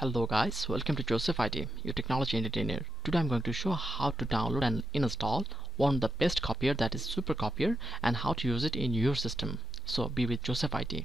Hello guys, welcome to Joseph IT, your technology entertainer. Today I'm going to show how to download and install one of the best copier that is Super Copier and how to use it in your system. So be with Joseph IT.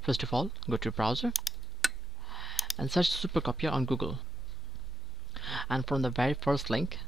First of all, go to your browser and search Super Copier on Google. And from the very first link,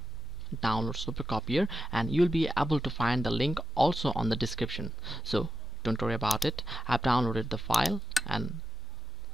download supercopier and you'll be able to find the link also on the description. So don't worry about it. I've downloaded the file and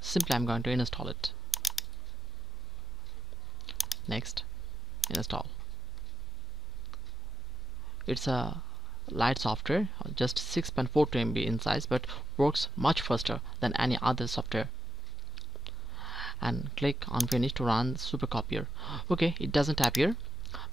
simply I'm going to install it. Next install. It's a light software just 6.42 MB in size but works much faster than any other software. And click on finish to run supercopier okay it doesn't appear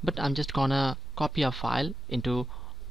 but I'm just gonna copy a file into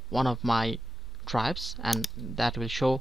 one of my drives and that will show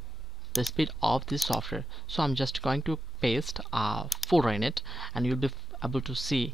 the speed of this software. So I'm just going to paste a folder in it and you'll be able to see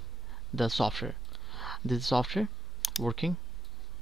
the software. This software working.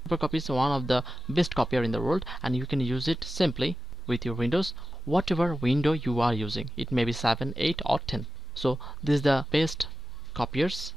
Supercopy is one of the best copier in the world and you can use it simply with your Windows whatever window you are using. It may be 7 8 or 10 so this is the best copiers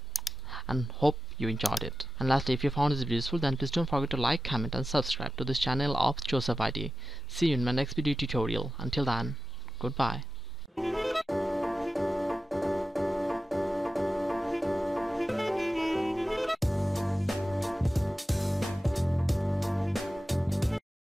and hope you enjoyed it. And lastly, if you found this video useful, then please don't forget to like, comment and subscribe to this channel of Joseph IT. See you in my next video tutorial. Until then, goodbye.